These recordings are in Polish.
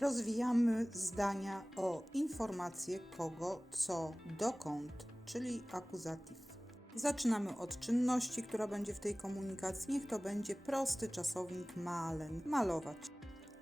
Rozwijamy zdania o informację kogo, co, dokąd, czyli akuzatyw. Zaczynamy od czynności, która będzie w tej komunikacji. Niech to będzie prosty czasownik malen, malować.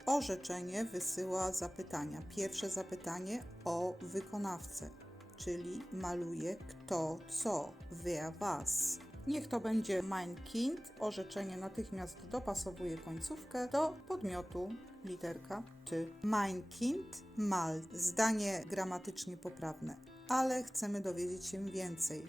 Orzeczenie wysyła zapytania. Pierwsze zapytanie o wykonawcę, czyli maluje kto, co, wer, was. Niech to będzie mein Kind. Orzeczenie natychmiast dopasowuje końcówkę do podmiotu literka ty. Mein Kind malt. Zdanie gramatycznie poprawne, ale chcemy dowiedzieć się więcej.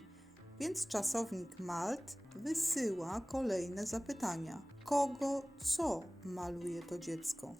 Więc czasownik malt wysyła kolejne zapytania. Kogo, co maluje to dziecko?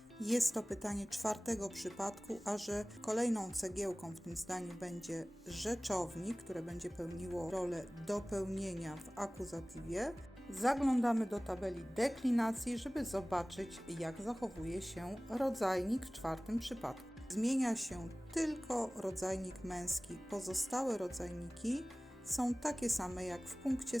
Jest to pytanie czwartego przypadku, a że kolejną cegiełką w tym zdaniu będzie rzeczownik, które będzie pełniło rolę dopełnienia w akuzatywie. Zaglądamy do tabeli deklinacji, żeby zobaczyć, jak zachowuje się rodzajnik w czwartym przypadku. Zmienia się tylko rodzajnik męski. Pozostałe rodzajniki są takie same jak w punkcie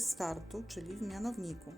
startu, czyli w mianowniku.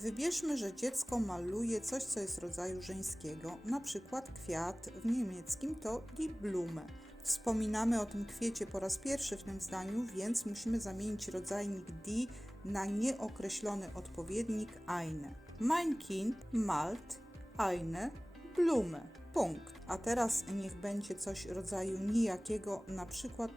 Wybierzmy, że dziecko maluje coś, co jest rodzaju żeńskiego, na przykład kwiat w niemieckim to die Blume. Wspominamy o tym kwiecie po raz pierwszy w tym zdaniu, więc musimy zamienić rodzajnik die na nieokreślony odpowiednik eine. Mein Kind malt eine Blume. Punkt. A teraz niech będzie coś rodzaju nijakiego, na przykład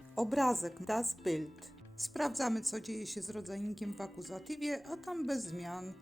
obrazek das Bild. Sprawdzamy, co dzieje się z rodzajnikiem w akuzatywie, a tam bez zmian.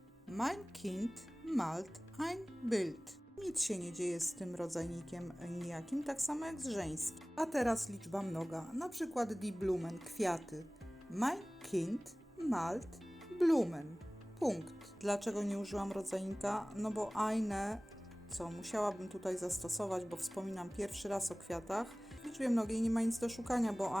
Mein Kind malt ein Bild. Nic się nie dzieje z tym rodzajnikiem nijakim, tak samo jak z żeńskim. A teraz liczba mnoga, na przykład die Blumen, kwiaty. Mein Kind malt Blumen. Punkt. Dlaczego nie użyłam rodzajnika? No bo eine, co musiałabym tutaj zastosować, bo wspominam pierwszy raz o kwiatach. Liczbie mnogiej nie ma nic do szukania, bo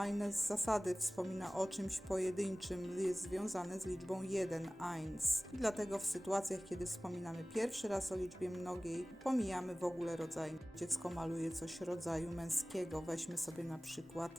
eine z zasady wspomina o czymś pojedynczym, jest związane z liczbą 1, eins. I dlatego w sytuacjach, kiedy wspominamy pierwszy raz o liczbie mnogiej, pomijamy w ogóle rodzaj. Dziecko maluje coś rodzaju męskiego. Weźmy sobie na przykład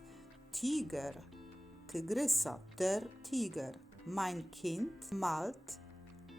tiger, tygrysa, der Tiger. Mein Kind malt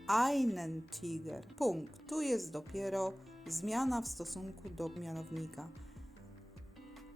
einen Tiger. Punkt. Tu jest dopiero zmiana w stosunku do mianownika.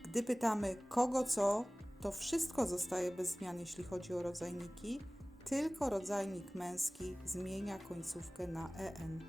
Gdy pytamy kogo co, to wszystko zostaje bez zmian, jeśli chodzi o rodzajniki, tylko rodzajnik męski zmienia końcówkę na en.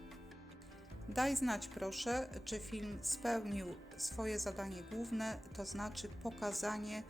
Daj znać proszę, czy film spełnił swoje zadanie główne, to znaczy pokazanie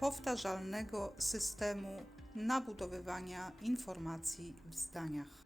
powtarzalnego systemu nabudowywania informacji w zdaniach.